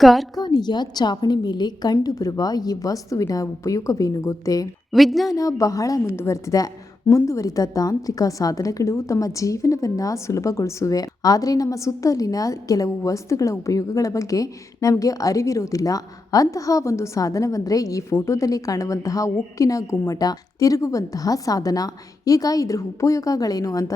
ಕಾರ್ಖಾನೆಯ ಚಾವಣಿ ಮೇಲೆ ಕಂಡುಬರುವ ಈ ವಸ್ತುವಿನ ಉಪಯೋಗವೇನು ಗೊತ್ತೇ? ವಿಜ್ಞಾನ ಬಹಳ ಮುಂದುವರೆದಿದೆ. ಮುಂದುವರಿದ ತಾಂತ್ರಿಕ ಸಾಧನಗಳು ತಮ್ಮ ಜೀವನವನ್ನ ಸುಲಭಗೊಳಿಸುವೆ. ಆದರೆ ನಮ್ಮ ಸುತ್ತಲಿನ ಕೆಲವು ವಸ್ತುಗಳ ಉಪಯೋಗಗಳ ಬಗ್ಗೆ ನಮಗೆ ಅರಿವಿರೋದಿಲ್ಲ. ಅಂತಹ ಒಂದು ಸಾಧನವೆಂದರೆ ಈ ಫೋಟೋದಲ್ಲಿ ಕಾಣುವಂತಹ ಉಕ್ಕಿನ ಗುಮ್ಮಟ, ತಿರುಗುವಂತಹ ಸಾಧನ. ಈಗ ಇದರ ಉಪಯೋಗಗಳೇನು ಅಂತ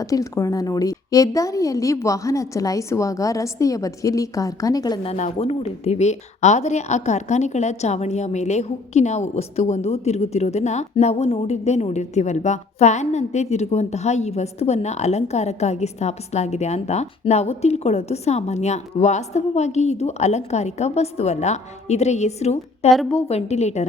ತಿಳ್ಕೊಳ್ಳೋಣ ನೋಡಿ. ಹೆದ್ದಾರಿಯಲ್ಲಿ ವಾಹನ ಚಲಾಯಿಸುವಾಗ ರಸ್ತೆಯ ಬದಿಯಲ್ಲಿ ಕಾರ್ಖಾನೆಗಳನ್ನು ನಾವು ನೋಡಿರ್ತೀವಿ. ಆದರೆ ಆ ಕಾರ್ಖಾನೆಗಳ ಚಾವಣಿಯ ಮೇಲೆ ಹುಕ್ಕಿನ ವಸ್ತುವೊಂದು ತಿರುಗುತ್ತಿರುವುದನ್ನ ನಾವು ನೋಡಿದ್ದೇ ನೋಡಿರ್ತೀವಲ್ವಾ? ಫ್ಯಾನ್ ನಂತೆ ತಿರುಗುವಂತಹ ಈ ವಸ್ತುವನ್ನ ಅಲಂಕಾರಕ್ಕಾಗಿ ಸ್ಥಾಪಿಸಲಾಗಿದೆ ಅಂತ ನಾವು ತಿಳ್ಕೊಳ್ಳೋದು ಸಾಮಾನ್ಯ. ವಾಸ್ತವವಾಗಿ ಇದು ಅಲಂಕಾರಿಕ ವಸ್ತುವಲ್ಲ. ಇದರ ಹೆಸರು ಟರ್ಬೋ ವೆಂಟಿಲೇಟರ್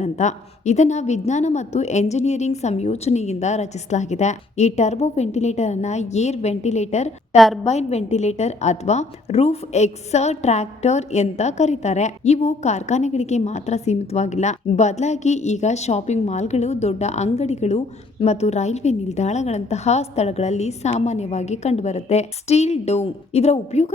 ಅಂತ. ಇದನ್ನ ವಿಜ್ಞಾನ ಮತ್ತು ಎಂಜಿನಿಯರಿಂಗ್ ಸಂಯೋಜನೆಯಿಂದ ರಚಿಸಲಾಗಿದೆ. ಈ ಟರ್ಬೋ ವೆಂಟಿಲೇಟರ್ ಅನ್ನ ಏರ್ ವೆಂಟಿಲೇಟರ್ ಟರ್ಬೈನ್ ವೆಂಟಿಲೇಟರ್ ಅಥವಾ ರೂಫ್ ಎಕ್ಸಟ್ರಾಕ್ಟರ್ ಅಂತ ಕರೀತಾರೆ. ಇವು ಕಾರ್ಖಾನೆಗಳಿಗೆ ಮಾತ್ರ ಸೀಮಿತವಾಗಿಲ್ಲ. ಬದಲಾಗಿ ಈಗ ಶಾಪಿಂಗ್ ಮಾಲ್ಗಳು, ದೊಡ್ಡ ಅಂಗಡಿಗಳು ಮತ್ತು ರೈಲ್ವೆ ನಿಲ್ದಾಣಗಳಂತಹ ಸ್ಥಳಗಳಲ್ಲಿ ಸಾಮಾನ್ಯವಾಗಿ ಕಂಡುಬರುತ್ತೆ. ಸ್ಟೀಲ್ ಡೋಮ್ ಇದರ ಉಪಯೋಗ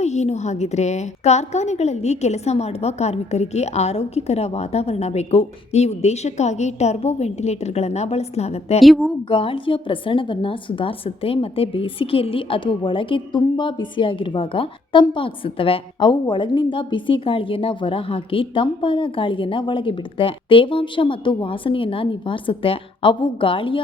ಏನು ಹಾಗಿದ್ರೆ, ಕಾರ್ಖಾನೆಗಳಲ್ಲಿ ಕೆಲಸ ಮಾಡುವ ಕಾರ್ಮಿಕರಿಗೆ ಆರೋಗ್ಯಕರ ವಾತಾವರಣ ಬೇಕು. ಈ ಉದ್ದೇಶಕ್ಕಾಗಿ ಟರ್ಬೋ ವೆಂಟಿಲೇಟರ್ ಗಳನ್ನ ಬಳಸಲಾಗುತ್ತೆ. ಇವು ಗಾಳಿಯ ಪ್ರಸರಣವನ್ನ ಸುಧಾರಿಸುತ್ತೆ ಮತ್ತೆ ಬೇಸಿಗೆಯಲ್ಲಿ ಅಥವಾ ಒಳಗೆ ತುಂಬಾ ಬಿಸಿಯಾಗಿರುವಾಗ ತಂಪಾಗಿಸುತ್ತವೆ. ಅವು ಒಳಗಿನಿಂದ ಬಿಸಿ ಗಾಳಿಯನ್ನ ಹೊರ ಹಾಕಿ ತಂಪಾದ ಗಾಳಿಯನ್ನ ಒಳಗೆ ಬಿಡುತ್ತೆ. ತೇವಾಂಶ ಮತ್ತು ವಾಸನೆಯನ್ನ ನಿವಾರಿಸುತ್ತೆ. ಅವು ಗಾಳಿಯ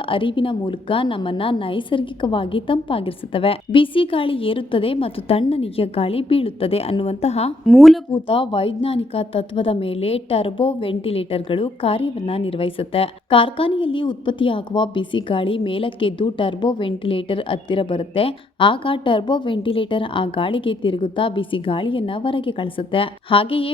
ಅರಿವಿನ ಮೂಲಕ ನಮ್ಮನ್ನ ನೈಸರ್ಗಿಕವಾಗಿ ತಂಪಾಗಿರಿಸುತ್ತವೆ. ಬಿಸಿ ಗಾಳಿ ಏರುತ್ತದೆ ಮತ್ತು ತಣ್ಣನೆಯ ಗಾಳಿ ಬೀಳುತ್ತದೆ ಅನ್ನುವಂತಹ ಮೂಲಭೂತ ವೈಜ್ಞಾನಿಕ ತತ್ವದ ಮೇಲೆ ಟರ್ಬೋ ವೆಂಟಿಲೇಟರ್ಗಳು ಕಾರ್ಯವನ್ನ ನಿರ್ವಹಿಸುತ್ತೆ. ಕಾರ್ಖಾನೆಯಲ್ಲಿ ಉತ್ಪತ್ತಿಯಾಗುವ ಬಿಸಿ ಗಾಳಿ ಮೇಲಕ್ಕೆದ್ದು ಟರ್ಬೋ ವೆಂಟಿಲೇಟರ್ ಹತ್ತಿರ ಬರುತ್ತೆ. ಆಗ ಟರ್ಬೋ ವೆಂಟಿಲೇಟರ್ ಆ ಗಾಳಿಗೆ ತಿರುಗುತ್ತಾ ಬಿಸಿ ಗಾಳಿಯನ್ನ ಹೊರಗೆ ಕಳಿಸುತ್ತೆ. ಹಾಗೆಯೇ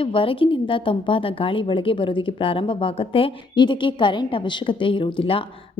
ಹೊರಗಿನಿಂದ ತಂಪಾದ ಗಾಳಿ ಒಳಗೆ ಬರೋದಕ್ಕೆ ಪ್ರಾರಂಭವಾಗುತ್ತೆ. ಇದಕ್ಕೆ ಕರೆಂಟ್ ಅವಶ್ಯಕತೆ ಇರುವುದಿಲ್ಲ.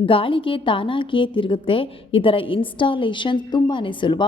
ಗಾಳಿಗೆ ತಾನಾಗಿಯೇ ತಿರುಗುತ್ತೆ. ಇದರ ಇನ್ಸ್ಟಾಲೇಷನ್ ತುಂಬಾನೇ ಸುಲಭ.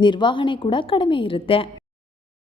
ನಿರ್ವಹಣೆ ಕೂಡ ಕಡಿಮೆ ಇರುತ್ತೆ.